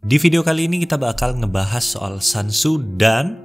Di video kali ini kita bakal ngebahas soal Sansu dan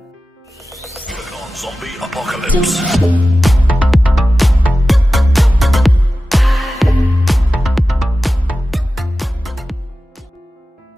Zombie Apocalypse.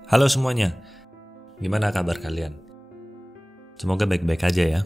Halo semuanya, gimana kabar kalian? Semoga baik-baik aja ya.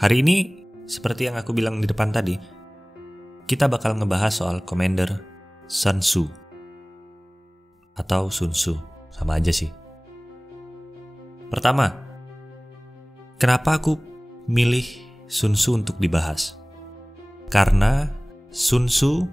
Hari ini, seperti yang aku bilang di depan tadi, kita bakal ngebahas soal Commander Sun Tzu. Atau Sun Tzu, sama aja sih. Pertama, kenapa aku milih Sun Tzu untuk dibahas? Karena Sun Tzu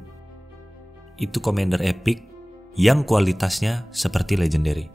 itu Commander epic yang kualitasnya seperti legendary.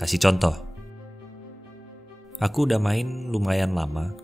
Kasih contoh. Aku udah main lumayan lama.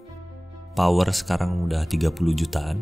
Power sekarang udah 30 jutaan.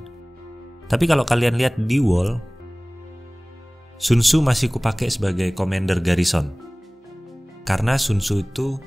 Tapi kalau kalian lihat di wall, Sun Tzu masih kupakai sebagai commander garrison. Karena Sun Tzu itu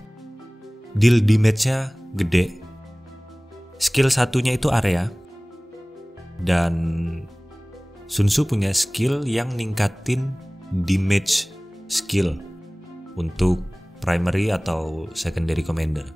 deal damage-nya gede. Skill satunya itu area. Dan Sun Tzu punya skill yang ningkatin damage skill untuk primary atau secondary commander.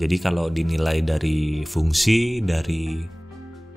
Jadi kalau dinilai dari fungsi, dari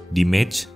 damage,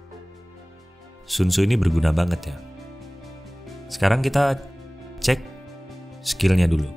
Sun Tzu ini berguna banget ya. Sekarang kita cek skillnya dulu.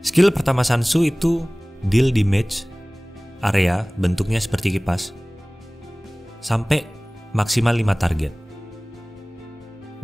Skill pertama Sun Tzu itu deal damage area bentuknya seperti kipas sampai maksimal 5 target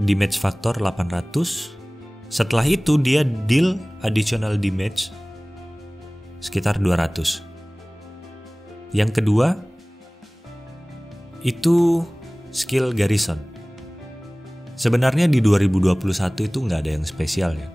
damage factor 800. Setelah itu dia deal additional damage sekitar 200. Yang kedua itu skill garrison. Sebenarnya di 2021 itu nggak ada yang spesial ya.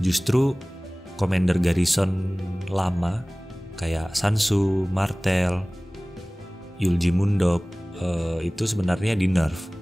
Justru commander garrison lama kayak Sansu, Martel, Yulji Mundok eh, itu sebenarnya di nerf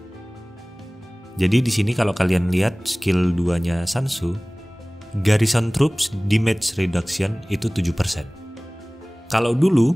jadi di sini kalau kalian lihat skill 2-nya Sansu, Garrison Troops Damage Reduction itu 7%. Kalau dulu,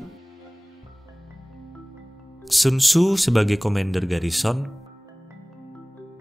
Sun sebagai commander garrison,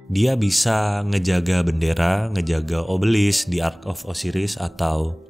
dia bisa ngejaga bendera, ngejaga obelisk di Ark of Osiris atau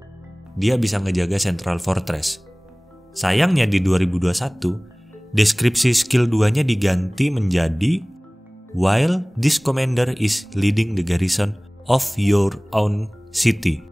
dia bisa ngejaga Central Fortress. Sayangnya di 2021, deskripsi skill 2-nya diganti menjadi while this commander is leading the garrison of your own city.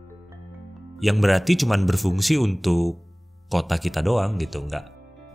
Yang berarti cuma berfungsi untuk kota kita doang gitu, nggak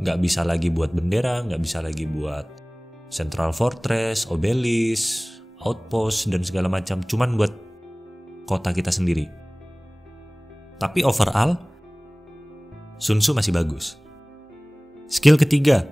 nggak bisa lagi buat bendera, nggak bisa lagi buat central fortress, obelisk, outpost dan segala macam, cuman buat kota kita sendiri. Tapi overall, Sun Tzu masih bagus. Skill ketiga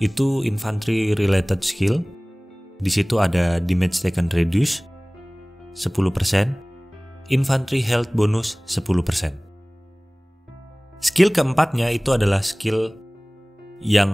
itu infantry related skill di situ ada damage taken reduce 10%, infantry health bonus 10%. Skill keempatnya itu adalah skill yang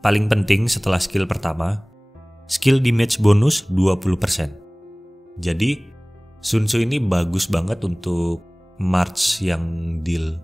paling penting setelah skill pertama, skill damage bonus 20%. Jadi Sun Tzu ini bagus banget untuk march yang deal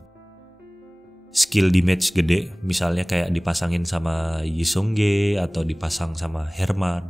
skill damage gede, misalnya kayak dipasangin sama Yisongge atau dipasang sama Herman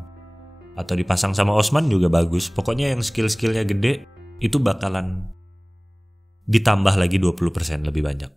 atau dipasang sama Osman juga bagus. Pokoknya yang skill-skillnya gede itu bakalan ditambah lagi 20% lebih banyak.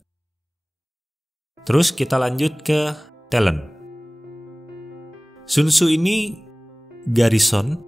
Terus kita lanjut ke talent. Sun Tzu ini garrison,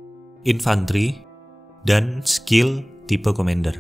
infantry, dan skill tipe commander.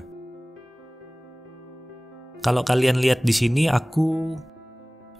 Kalau kalian lihat di sini aku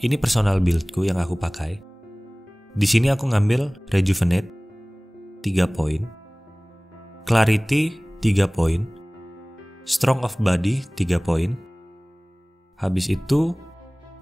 ini personal buildku yang aku pakai. Di sini aku ngambil Rejuvenate 3 poin, Clarity 3 poin, Strong of Body 3 poin. Habis itu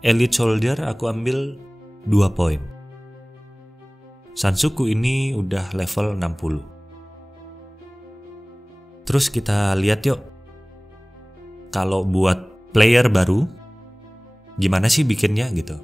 Elite Soldier aku ambil 2 poin. Sansuku ini udah level 60. Terus kita lihat yuk. Kalau buat player baru, gimana sih bikinnya gitu.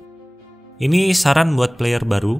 Ini saran buat player baru.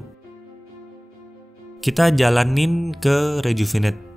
Kita jalanin ke Rejuvenate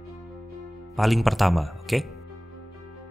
paling pertama, oke? Okay?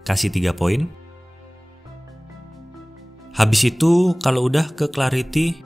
Kasih 3 poin. Habis itu kalau udah ke Clarity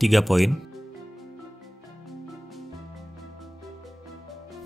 3 poin.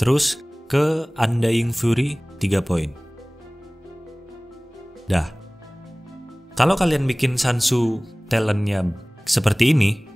Terus ke Undying Fury 3 poin. Dah. Kalau kalian bikin Sansu talentnya seperti ini,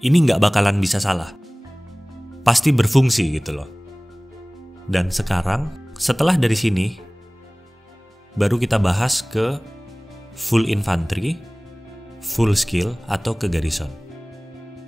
ini nggak bakalan bisa salah. Pasti berfungsi gitu loh. Dan sekarang, setelah dari sini, baru kita bahas ke full infantry, full skill, atau ke garrison.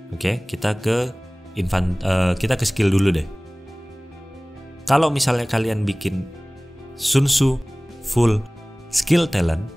Oke, kita ke infant, uh, kita ke skill dulu deh. Kalau misalnya kalian bikin Sun Tzu full skill talent,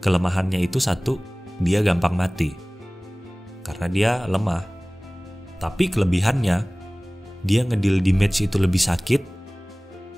kelemahannya itu satu, dia gampang mati. Karena dia lemah. Tapi kelebihannya, dia ngedil damage itu lebih sakit.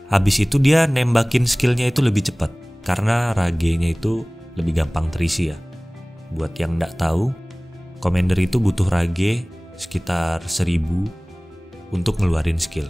Habis itu dia nembakin skillnya itu lebih cepat. Karena ragenya itu lebih gampang terisi ya. Buat yang nggak tahu, Commander itu butuh rage sekitar 1000 untuk ngeluarin skill.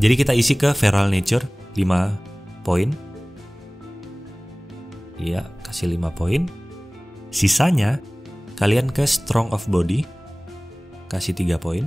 Jadi kita isi ke Feral Nature 5 poin. Iya, kasih 5 poin. Sisanya kalian ke Strong of Body kasih 3 poin.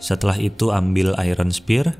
Setelah itu ambil Iron Spear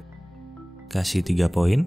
kasih 3 poin.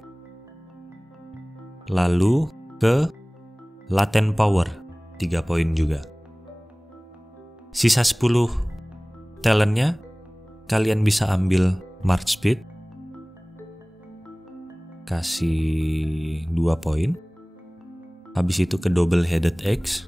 Lalu ke Latent Power 3 poin juga. Sisa 10 talentnya kalian bisa ambil March Speed kasih 2 poin. Habis itu ke Double Headed X.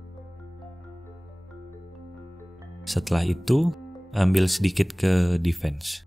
Setelah itu ambil sedikit ke defense.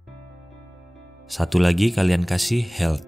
Satu lagi kalian kasih health.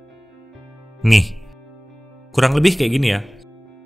Nih kurang lebih kayak gini ya.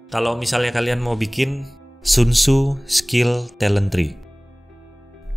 Kalau misalnya kalian mau bikin Sun Tzu Skill Talent Tree.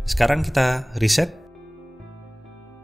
Sekarang kita reset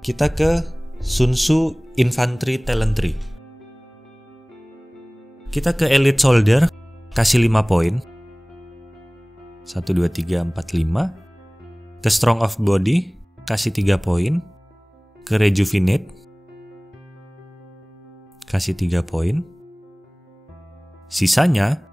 kita ke Sun Tzu Infantry Talent Tree. Kita ke Elite Soldier, kasih 5 poin. 1, 2, 3, 4, 5. Ke Strong of Body, kasih 3 poin. Ke Rejuvenate, kasih 3 poin. Sisanya,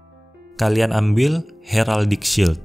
kalian ambil Heraldic Shield,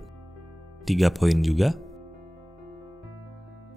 3 poin juga.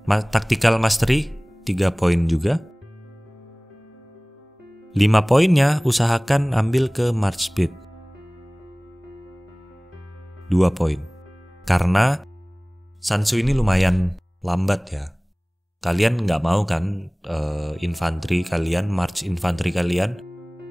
Tactical Mastery 3 poin juga. 5 poinnya usahakan ambil ke March Speed. 2 poin. Karena Sansu ini lumayan lambat ya. Kalian nggak mau kan uh, infanteri kalian, march infanteri kalian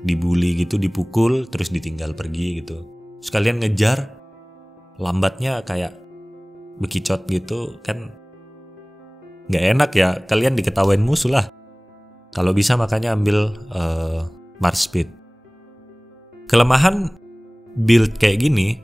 dibully gitu, dipukul, terus ditinggal pergi gitu. Terus kalian ngejar, lambatnya kayak bekicot gitu kan nggak enak ya kalian diketawain musuh lah. Kalau bisa makanya ambil uh, Mars Speed. Kelemahan build kayak gini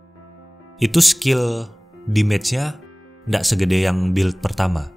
itu skill damage-nya nggak segede yang build pertama.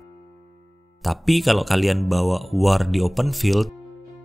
Tapi kalau kalian bawa war di open field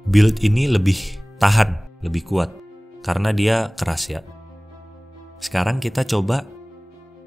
build ini lebih tahan lebih kuat. Karena dia keras ya. Sekarang kita coba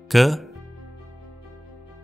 ke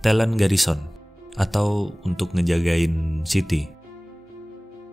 talent garrison atau untuk ngejagain city.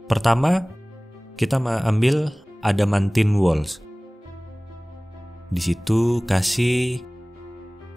Pertama, kita ambil adamantine walls. Di situ kasih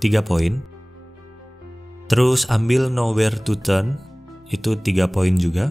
3 poin. Terus ambil nowhere to turn, itu 3 poin juga.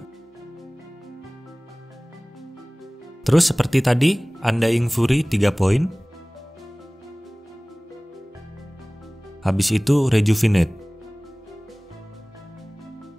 Terus seperti tadi, Undying Fury 3 poin. Habis itu Rejuvenate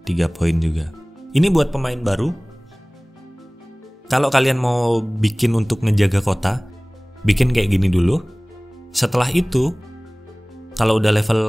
3 poin juga. Ini buat pemain baru. Kalau kalian mau bikin untuk ngejaga kota, bikin kayak gini dulu. Setelah itu, kalau udah level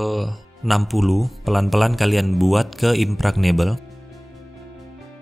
60, pelan-pelan kalian buat ke impregnable.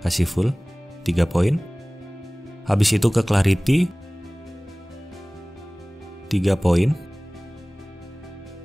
Kasih full 3 poin. Habis itu ke clarity 3 poin.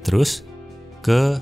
Terus ke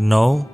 know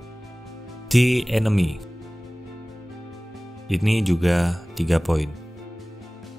the enemy ini juga 3 poin.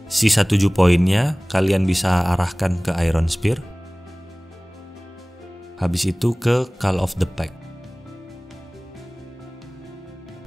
Sisa 7 poinnya kalian bisa arahkan ke Iron Spear. Habis itu ke Call of the Pack.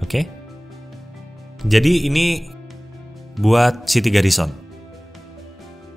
Oke. Jadi ini buat City Garrison.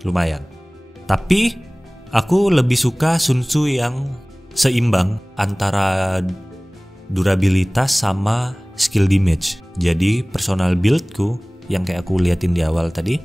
Lumayan. Tapi aku lebih suka Sun Tzu yang seimbang antara durabilitas sama skill damage. Jadi personal buildku yang kayak aku liatin di awal tadi,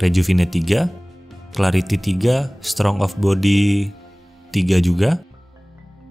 Rejuvenate 3, Clarity 3, Strong of Body 3 juga,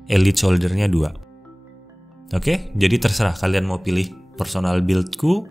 Elite Shouldernya 2. Oke, jadi terserah kalian mau pilih personal buildku,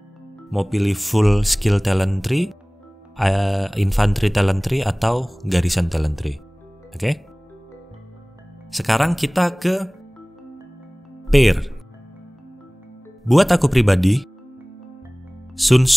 mau pilih full skill talent tree, uh, infantry talent tree atau garisan talent tree. Oke. Sekarang kita ke pair. Buat aku pribadi, Sun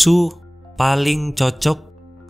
paling cocok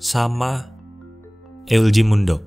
sama Eulji Mundok.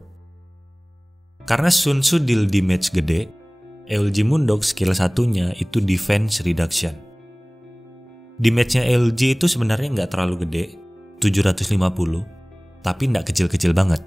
Karena Sun Tzu deal damage gede, Eulji Mundok skill satunya itu defense reduction. Damage-nya LG itu sebenarnya nggak terlalu gede, 750, tapi nggak kecil-kecil banget.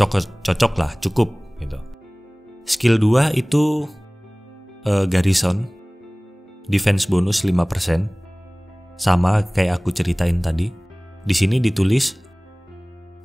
Cocok, cocok lah, cukup gitu. Skill 2 itu uh, Garrison, defense bonus 5%, sama kayak aku ceritain tadi. Di sini ditulis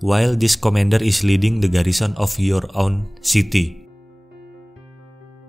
while this commander is leading the garrison of your own city.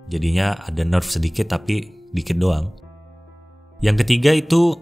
Jadinya ada nerf sedikit tapi dikit doang. Yang ketiga itu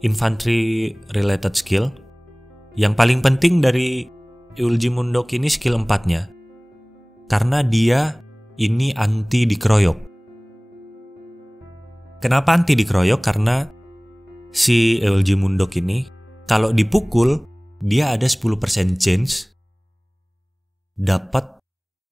infantry related skill. Yang paling penting dari Ulji Mundok ini skill 4-nya. Karena dia ini anti dikeroyok. Kenapa anti dikeroyok? Karena si LG Mundok ini kalau dipukul dia ada 10% chance dapat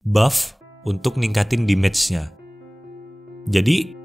buff untuk ningkatin damage-nya. Jadi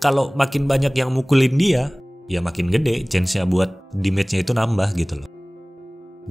kalau makin banyak yang mukulin dia, ya makin gede chance-nya buat damage-nya itu nambah gitu loh.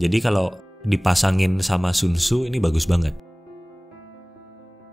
Jadi kalau dipasangin sama Sun Tzu ini bagus banget.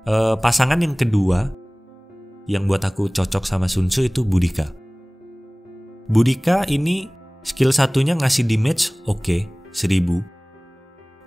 E, pasangan yang kedua yang buat aku cocok sama Sun Tzu itu Budika. Budika ini skill satunya ngasih damage oke, okay, 1000.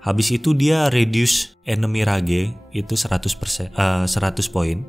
Habis itu dia reduce enemy rage itu 100%, uh, 100 poin.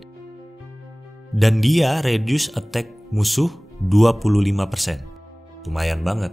Dan dia reduce attack musuh 25%. Lumayan banget.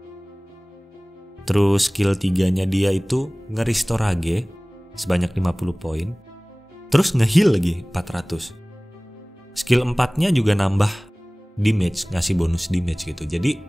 Terus skill 3-nya dia itu nge-restore rage sebanyak 50 poin. Terus nge-heal lagi 400. Skill 4-nya juga nambah damage, ngasih bonus damage gitu. Jadi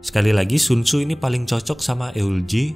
sekali lagi Sun Tzu ini paling cocok sama Eulji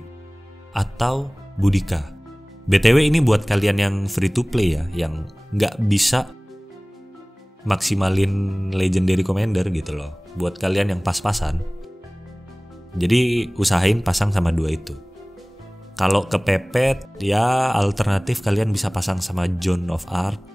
atau Budika. BTW ini buat kalian yang free to play ya, yang nggak bisa maksimalin legendary commander gitu loh. Buat kalian yang pas-pasan. Jadi usahain pasang sama dua itu. Kalau kepepet ya alternatif kalian bisa pasang sama John of Arc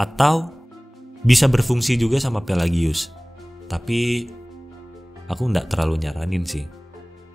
atau bisa berfungsi juga sama Pelagius. Tapi aku nggak terlalu nyaranin sih.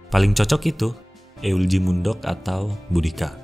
Paling cocok itu Eulji Mundok atau Budika.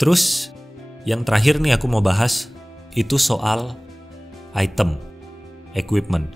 Terus yang terakhir nih aku mau bahas itu soal item, equipment.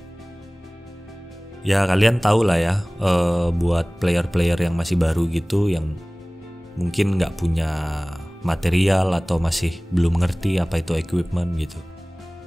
Ya kalian tahu lah ya, uh, buat player-player yang masih baru gitu, yang mungkin nggak punya material atau masih belum ngerti apa itu equipment gitu.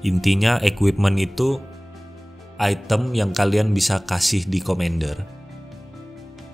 Intinya equipment itu item yang kalian bisa kasih di commander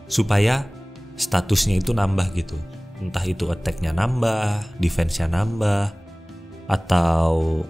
supaya statusnya itu nambah gitu. Entah itu attack-nya nambah, defense-nya nambah, atau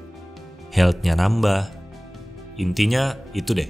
health-nya nambah. Intinya itu deh.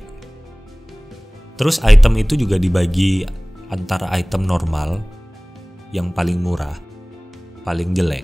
Terus item itu juga dibagi antara item normal yang paling murah paling jelek.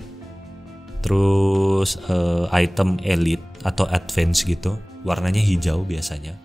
Terus uh, item elite atau advance gitu, warnanya hijau biasanya.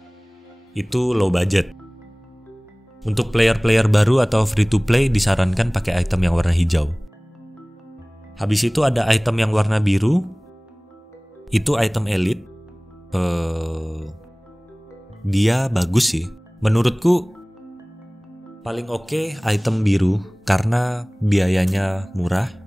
Itu low budget. Untuk player-player baru atau free to play disarankan pakai item yang warna hijau. Habis itu ada item yang warna biru. Itu item elite. Uh, dia bagus sih. Menurutku paling oke okay item biru karena biayanya murah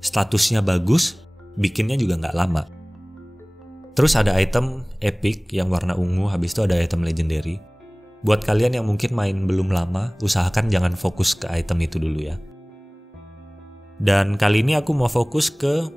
statusnya bagus, bikinnya juga nggak lama. Terus ada item epic yang warna ungu, habis itu ada item legendary. Buat kalian yang mungkin main belum lama, usahakan jangan fokus ke item itu dulu ya. Dan kali ini aku mau fokus ke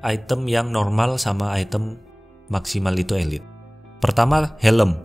item yang normal sama item maksimal itu elite. Pertama, helm.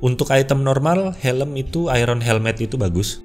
Untuk item normal, helm itu iron helmet itu bagus.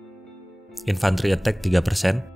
Infantry attack 3%,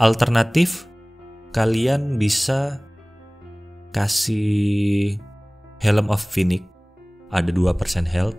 Alternatif kalian bisa kasih Helm of Phoenix ada 2% health.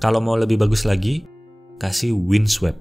Kalau mau lebih bagus lagi, kasih Windswept.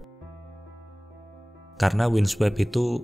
Karena Windswept itu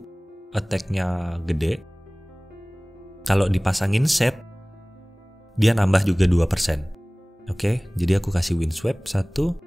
attack-nya gede. Kalau dipasangin set, dia nambah juga 2%. Oke, jadi aku kasih Windswept satu.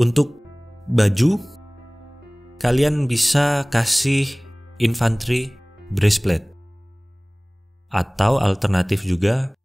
Untuk baju, kalian bisa kasih infantry breastplate. Atau alternatif juga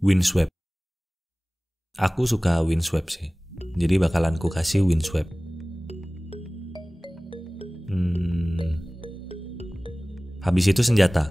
windswept. Aku suka windswept sih. Jadi bakalan ku kasih windswept. Hmm. Habis itu senjata.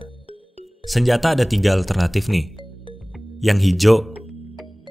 Senjata ada tiga alternatif nih. Yang hijau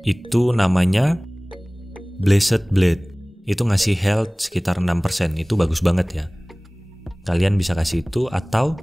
itu namanya Blessed Blade. Itu ngasih health sekitar 6%. Itu bagus banget ya. Kalian bisa kasih itu atau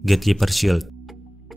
Gatekeeper Shield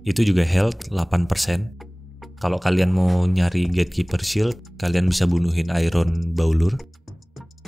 itu juga health 8%. Kalau kalian mau nyari Gatekeeper Shield, kalian bisa bunuhin Iron Bowler.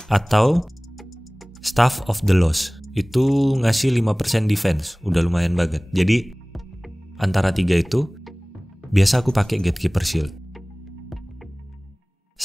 Atau Staff of the Lost, itu ngasih 5% defense, udah lumayan banget. Jadi antara tiga itu, biasa aku pakai Gatekeeper Shield.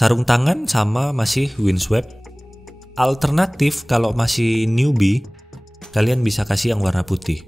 Sarung tangan sama masih Windswept. Alternatif kalau masih newbie, kalian bisa kasih yang warna putih.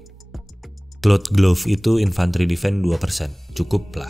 Cloth Glove itu infantry defense 2%. Cukup lah.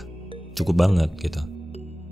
Cukup banget gitu.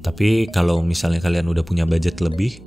Tapi kalau misalnya kalian udah punya budget lebih,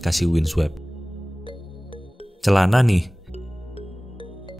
kasih Windswept. Celana nih.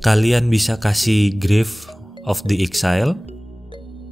Kalian bisa kasih Grave of the Exile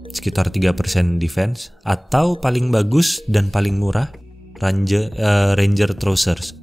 sekitar 3% defense atau paling bagus dan paling murah Ranger, uh, Ranger Trousers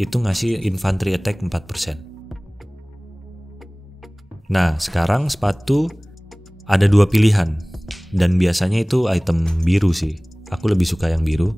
itu ngasih infantry attack 4%. Nah, sekarang sepatu ada dua pilihan dan biasanya itu item biru sih. Aku lebih suka yang biru.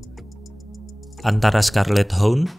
Antara Scarlet Hound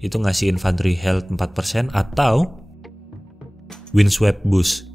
itu ngasih infantry health 4% atau Windswept Boost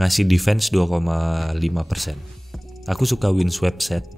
ngasih defense 2,5%. Aku suka Windswept set.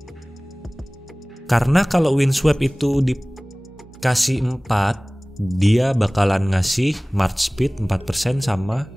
Karena kalau Windswept itu dikasih 4, dia bakalan ngasih march speed 4% sama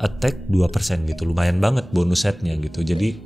attack 2% gitu. Lumayan banget bonus setnya gitu. Jadi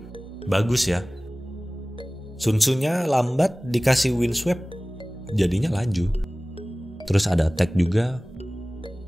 bagus ya. Sunsunya lambat dikasih windswept jadinya laju. Terus ada attack juga.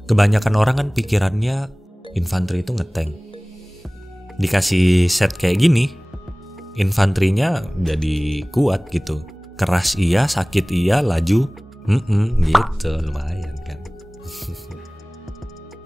Kebanyakan orang kan pikirannya infanteri itu ngetank. Dikasih set kayak gini infanterinya jadi kuat gitu keras iya sakit iya laju mm -mm, gitu lumayan kan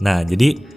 nah jadi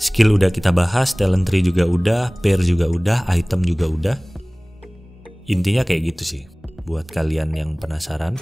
Skill udah kita bahas, talent tree juga udah, pair juga udah, item juga udah. Intinya kayak gitu sih. Buat kalian yang penasaran.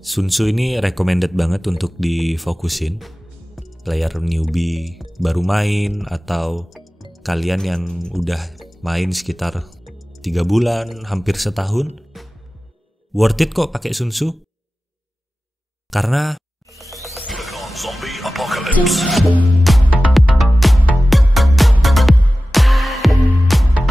Sun Tzu ini recommended banget untuk difokusin. Player newbie baru main atau kalian yang udah main sekitar 3 bulan, hampir setahun. Worth it kok pakai Sun Tzu. Karena.